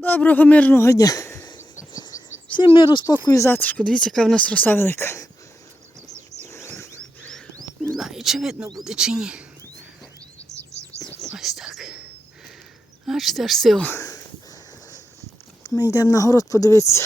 Доброго мирного дня. Всім миру, спокою, затишку. Дивіться, яка в нас роса велика. Не знаю, чи видно буде, чи ні. Ось так. Бачите, аж сило. Ми йдемо на город подивитися,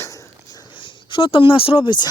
що там в нас робиться.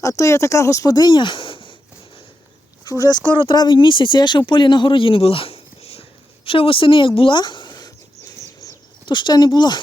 А то є така господиня, що вже скоро травень місяць, а я ще в полі на городі не була. Ще восени як була, то ще не була.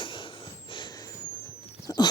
О,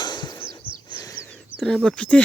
треба піти.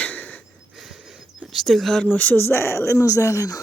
Як гарно, все зелено, зелено.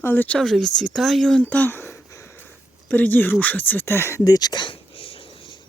Але ча вже відцвітає вон там. Впереді груша цвіте, дичка.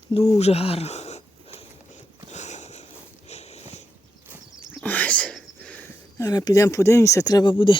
Дуже гарно. Ось. Зараз підемо подивимося, треба буде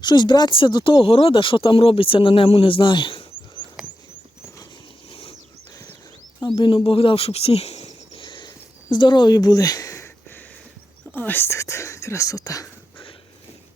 щось братися до того города, що там робиться на ньому, не знаю. Аби ну Бог дав, щоб всі здорові були. Ось тут красота.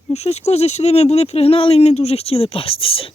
Ну, щось кози сюди ми були пригнали і не дуже хотіли пастися.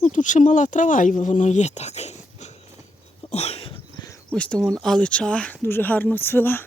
Ну тут ще мала трава і воно є так. Ой, ось то вон алича дуже гарно цвіла.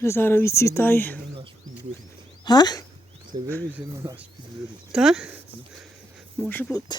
Вже зараз відцвітає. Га? Це вивезено наш підворіт. Так? Може бути.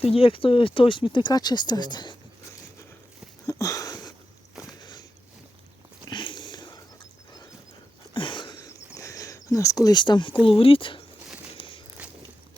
Тоді як то, того смітника чистити. У нас колись там коло воріт,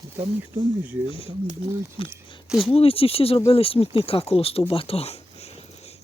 Ну, Там ніхто не жив, там були ті з вулиці всі зробили смітника коло стовба того.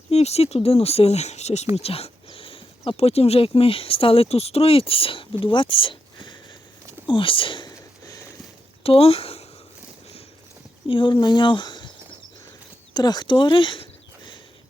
І всі туди носили все сміття. А потім, вже як ми стали тут строїтися, будуватися, ось, то Ігор наняв трактори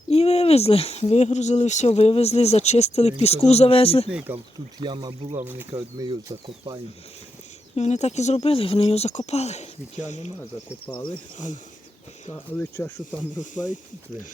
і вивезли. Вигрузили все, вивезли, зачистили, піску завезли. Тут яма була, вони кажуть, ми його закопаємо. І вони так і зробили, вони його закопали. Сміття нема, закопали, але, та, але чашу там росла і тут виросла.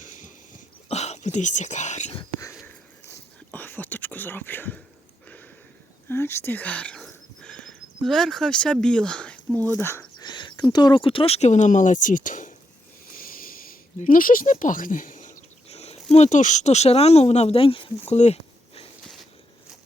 О, подивіться, гарна. О, фоточку зроблю. Бачите, як гарно. Зверху вся біла, як молода. Там того року трошки вона мала цвіту. Ну щось не пахне. Ну, то, то ще рано вона в день, коли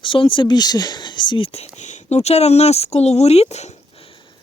сонце більше світить. Ну, вчора в нас коло воріт,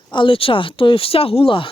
алеча, то вся гула.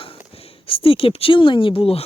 Стільки пчіл на ній було.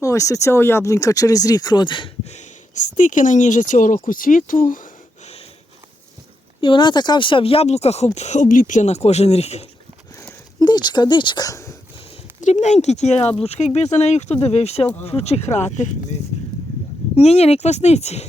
Ось оця яблунька через рік роде. Стільки на ній вже цього року цвіту. І вона така вся в яблуках об, обліплена кожен рік. Дичка, дичка. Дрібненькі ті яблучки, якби за нею хто дивився, прочихрати. Ми, Ні, ні, не квасниці.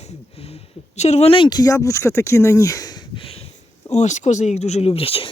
Червоненькі яблучка такі на ній. Ось кози їх дуже люблять.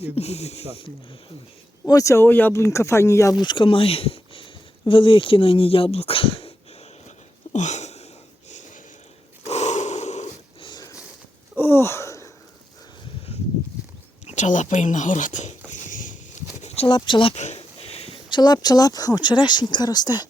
як буде час. Оця о яблунька, файні яблучка має. Великі на ній яблука. О. О. Чалапаємо на город. Чалап, чалап. Чалап, чалап. О, черешенька росте.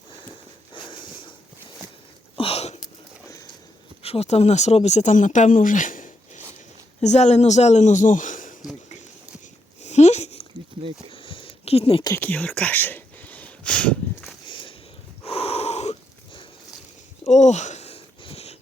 Що там в нас робиться? Там, напевно, вже зелено-зелено знову. Квітник. Квітник, як Ігор каже. О,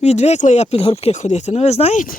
відвикла я під горбки ходити. Ну ви знаєте,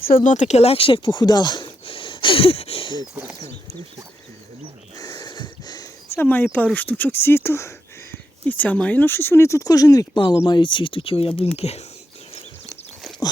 все одно таке легше, як похудала. Це. Ця має пару штучок цвіту. І ця має. Ну щось вони тут кожен рік мало мають цвіту, ті яблуньки. О.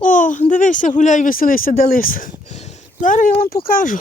О, дивися, гуляй, веселися, де лис. Зараз я вам покажу.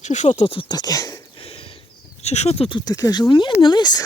Чи що то тут таке? Чи що то тут таке жило? Ні, не лис.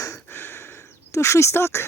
То щось так.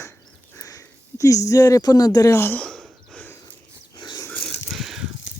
Якісь дзери понадеряло.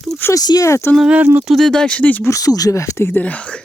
Тут щось є, то, напевно, туди далі десь бурсук живе в тих деревах.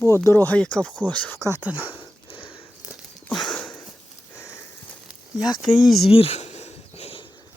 Бо дорога, яка в кос вкатана. Який звір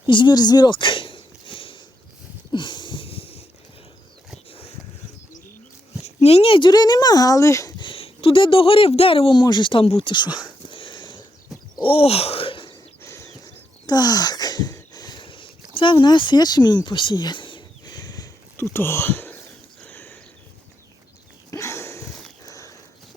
звір звірок. Ні, ні, дюри нема, але туди догори в дерево можеш там бути що. Ох. Так. Це в нас ячмінь посіяний. Тут.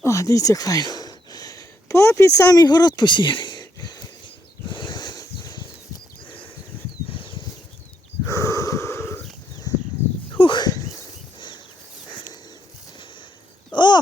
О, дивіться, як файно. Попід самий город посіяний.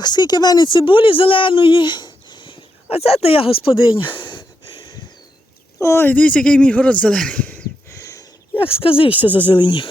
Ох, скільки в мене цибулі зеленої. А це то я господиня. Ой, дивіться, який мій город зелений. Як сказився за зеленів.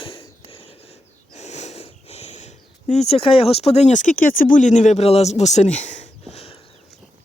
Дивіться, яка я господиня, скільки я цибулі не вибрала з восени.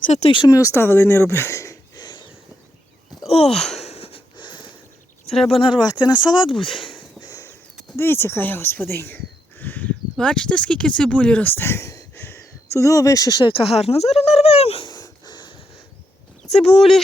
Це той, що ми оставили, не робили. О! Треба нарвати на салат буде. Дивіться, яка я господиня. Бачите, скільки цибулі росте. Туди вище ще яка гарна. Зараз нарвемо. Цибулі.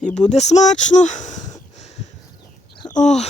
І буде смачно. О!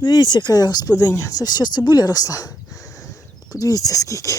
Дивіться, яка я господиня. Це все цибуля росла. Подивіться скільки.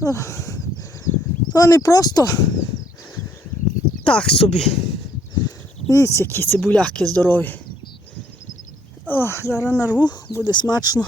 О, то не просто так собі. Дивіться, які цибуляки здорові. О, зараз нарву, буде смачно.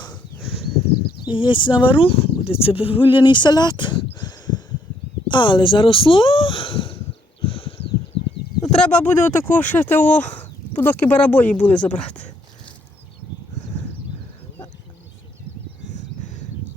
Яєць навару, буде цибуляний салат. Але заросло. Ну, треба буде отакого ще того, доки барабої були забрати.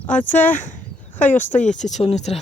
А це хай остається, цього не треба.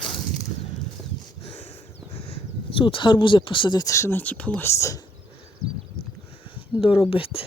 Тут гарбузи посадити ще на тій полосці. Доробити.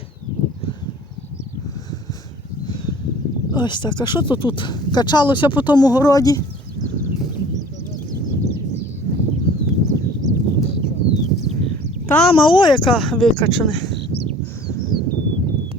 Ось так, а що то тут качалося по тому городі? Там, о, яка викачана.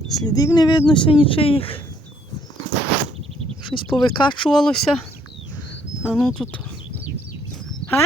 Слідів не видно ще нічиїх. Щось повикачувалося. А ну тут. А?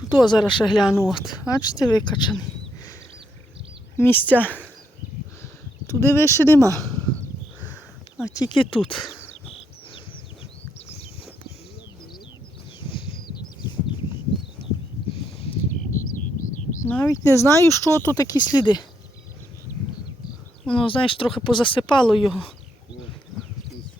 Тут о, зараз ще гляну от. Бачите, викачаний. Місця. Туди вище нема. А тільки тут. Навіть не знаю, що то такі сліди. Воно, знаєш, трохи позасипало його.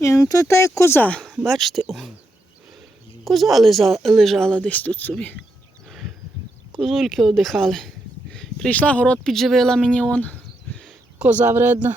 Ні, ну то та як коза, бачите? О. Коза лежа- лежала десь тут собі. Козульки одихали. Прийшла, город підживила мені он. Коза вредна.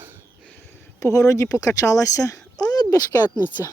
По городі покачалася. От бешкетниця.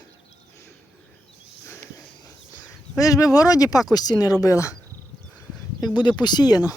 Ви ж би в городі пакості не робила. Як буде посіяно.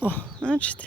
О, бачите?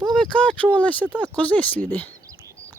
Повикачувалася так, кози сліди.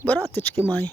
Баратички має.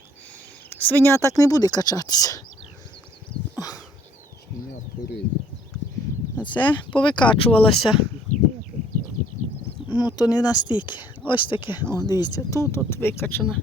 Свиня так не буде качатися. Свиня порить. А це повикачувалася. Ну, то не настільки. Ось таке. О, дивіться, тут от викачана.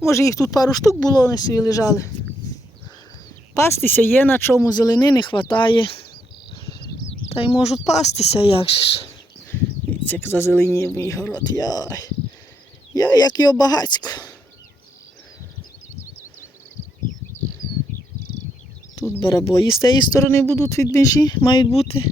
Може, їх тут пару штук було, вони собі лежали. Пастися є на чому, зелени не вистачає. Та й можуть пастися, як ж. Дивіться, як зазеленів мій город. Яй. Я як його багацько. Тут барабої з тієї сторони будуть від межі, мають бути.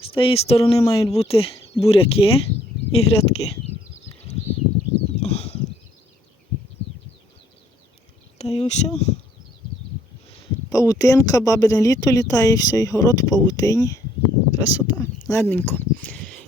З тієї сторони мають бути буряки і грядки. О. Та й усе. Павутинка, бабине літо літає, і все, і город павутині. Красота. Гарненько.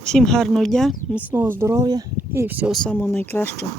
Всім гарного дня, міцного здоров'я і всього самого найкращого.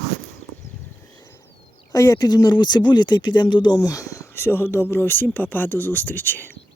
А я піду нарву цибулі та й підемо додому. Всього доброго, всім папа, до зустрічі.